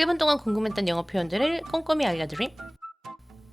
1분 동안 궁금했던 영어 표현들을 꼼꼼히 알려드림.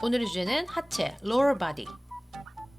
오늘의 주제는 하체, lower body.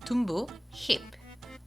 둔부, hip.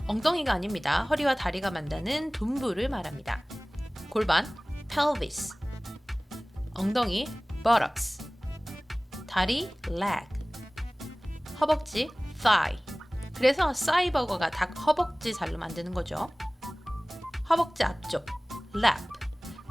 엉덩이가 아닙니다. 허리와 다리가 만드는 둔부를 말합니다. 골반, pelvis. 엉덩이, buttocks. 다리, leg. 허벅지, thigh. 그래서 싸이버거가 닭 허벅지 잘로 만드는 거죠. 허벅지 앞쪽, lap.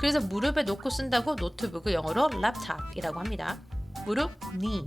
그래서 무릎에 놓고 쓴다고 노트북을 영어로 랩탑이라고 합니다. 무릎, knee.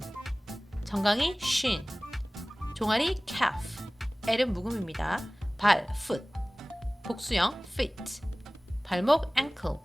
정강이 shin. 종아리 calf. L은 묵음입니다. 발, foot. 복수형 feet. 발목 ankle.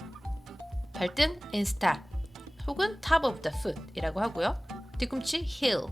발등 instep. 혹은 top of the foot이라고 하고요. 뒤꿈치 heel.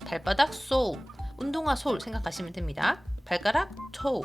발바닥 sole. 운동화 솔 생각하시면 됩니다. 발가락 toe.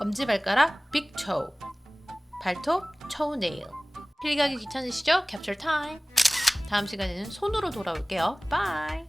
엄지 발가락 big toe. 발톱 toenail. 필기하기 귀찮으시죠? 캡처 타임. 다음 시간에는 손으로 돌아올게요. 바이.